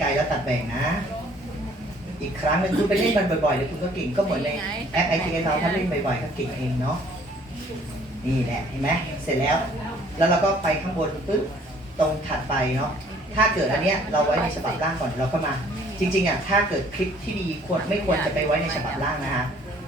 ไกลแล้วตัดแบ่งนะ อีกครั้งหนึ่งคุณไปเล่นมันบ่อยๆเดี๋ยวคุณก็เก่งก็เหมือนในแอปไอทีเราถ้าเล่นบ่อยๆก็เก่งเองเนาะนี่แหละเห็นไหมเสร็จแล้ว แล้วเราก็ไปข้างบนปึ๊บตรงถัดไปเนาะถ้าเกิดอันเนี้ยเราไว้ในฉบับล่างก่อนเราก็มา จริงๆอะถ้าเกิดคลิปที่ดีควรไม่ควรจะไปไว้ในฉบับล่างนะฮะ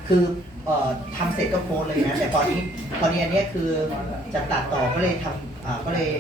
คือเอ่อทำเสร็จก็โพสต์เลยนะแต่ตอนนี้ตอนนี้อันเนี้ยคือจะตัดต่อก็เลยทำอ่าก็เลย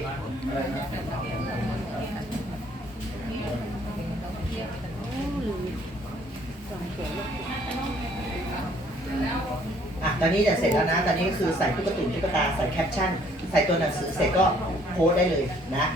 อะ ตอนนี้จะเสร็จแล้วนะ ตอนนี้คือใส่ตุ๊กตุ่นตุ๊กตา ใส่แคปชั่น ใส่ตัวหนังสือเสร็จก็โพสได้เลยนะ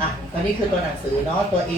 อะ ตอนนี้คือตัวหนังสือเนาะ ตัว A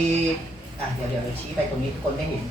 อะ เดี๋ยวเดี๋ยวเราชี้ไปตรงนี้คนไม่เห็น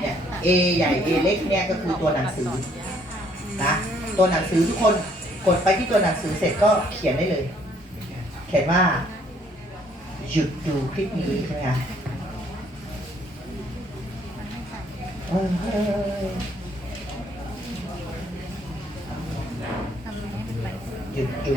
เนี่ย A ใหญ่ A เล็กเนี่ยก็คือตัวหนังสือนะ ตัวหนังสือทุกคนกดไปที่ตัวหนังสือเสร็จก็เขียนได้เลย เขียนว่าหยุดดูคลิปนี้ใช่ไหมคะเออเออ ทำให้มันไป หยุดดู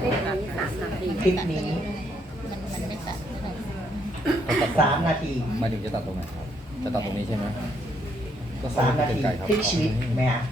เลขนี้สามนาทีคลิปนี้มันมันไม่ตัดเท่าไหร่จะตัดสามนาทีหมายถึงจะตัดตรงไหนครับ จะตัดตรงนี้ใช่ไหมก็สามนาทีไกลๆครับพลิกชีวิตไหมฮะ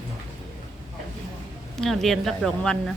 เนี่ยเรียนสักสองวันนะ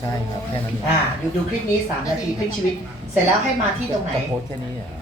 ใช่ครับแค่นั้นเองอ่าดูดูคลิปนี้สามนาทีพลิกชีวิต เสร็จแล้วให้มาที่ตรงไหนจะโพสต์แค่นี้เหรอ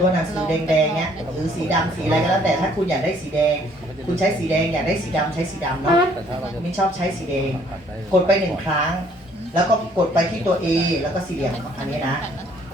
ตัวหนังสือแดงๆเนี้ยหรือสีดำสีอะไรก็แล้วแต่ถ้าคุณอยากได้สีแดง คุณใช้สีแดงอยากได้สีดำใช้สีดำเนาะแต่ถ้าเราจะไม่ชอบใช้สีแดงตัดได้กดไปหนึ่งครั้ง แล้วก็กดไปที่ตัว A แล้วก็สี่เหลี่ยมอันนี้นะ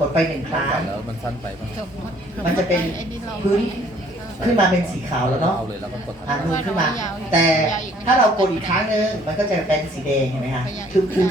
กดไปหนึ่งครั้งตัดแล้วมันสั้นไปป่ะสมมติมันจะเป็นไอ้ที่เราพื้น ขึ้นมาเป็นสีขาวแล้วเนาะเอาเลยแล้วก็กดอ่าทำนูนขึ้นมา แต่ถ้าเรากดอีกครั้งหนึ่งมันก็จะเป็นสีแดงเห็นไหมคะคือคือ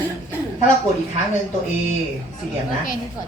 ถ้าเรากดอีกครั้งหนึ่งตัว A สี่เหลี่ยมนะ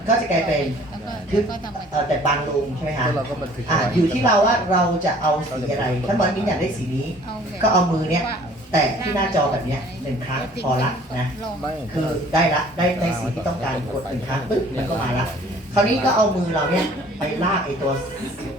ก็จะกลายเป็นแล้วก็ทึบก็ทำไปเอ่อแต่บางลงใช่ไหมคะแล้วเราก็บันทึกอ่าไว้ อยู่ที่เราว่าเราจะเอาสีอะไร ถ้าบอลมิ้นอยากได้สีนี้เอาแบบก็เอามือเนี้ยว่า แตะที่หน้าจอแบบเนี้ยหนึ่งครั้งพอละนะลองไม่คือได้ละได้ในสีที่ต้องการกดหนึ่งครั้งปึ๊บมันก็มาละคราวนี้ก็เอามือเราเนี่ยไปลากไอ้ตัว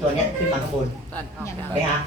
ตัวเนี้ยขึ้นมาข้างบนอย่างเห็นไหมคะ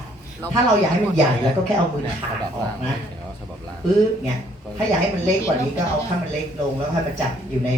ถ้าเราอยากให้มันใหญ่แล้วก็แค่เอามือถ่าฉยบับออล่ากงนะเดี๋ยวฉบับล่างปึ๊บเนี่ยถ้าอยากให้มันเล็กกว่านี้ก็เอาให้มันเล็กลงแล้วให้มันจัดอยู่ใน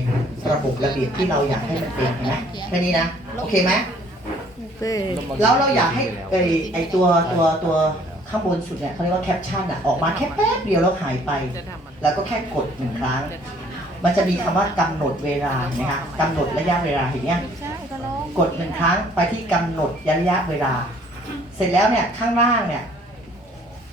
ระบบระเบียบที่เราอยากให้มันเป็นเห็นไหมแค่นี้นะโอเคไหมแล้วเราอยากให้ไอไอตัวตัวตัว ข้างบนสุดเนี่ยเขาเรียกว่าแคปชั่นอะออกมาแค่แป๊บเดียวแล้วหายไป แล้วก็แค่กดหนึ่งครั้ง มันจะมีคำว่ากำหนดเวลานะฮะกำหนดระยะเวลาเห็นยังใช่ก็ลองกดหนึ่งครั้งไปที่กำหนดระยะเวลา เสร็จแล้วเนี่ยข้างล่างเนี่ย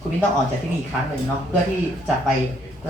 คุณมิ้นต้องออกจากที่นี่อีกครั้งหนึ่งเนาะเพื่อที่จะไป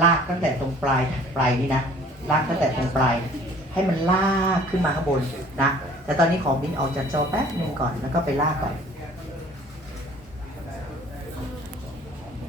ลากตั้งแต่ตรงปลายปลายนี้นะลากตั้งแต่ตรงปลาย ให้มันลากขึ้นมาข้างบนนะแต่ตอนนี้ขอมิ้นออกจากจอแป๊บหนึ่งก่อนแล้วก็ไปลากก่อน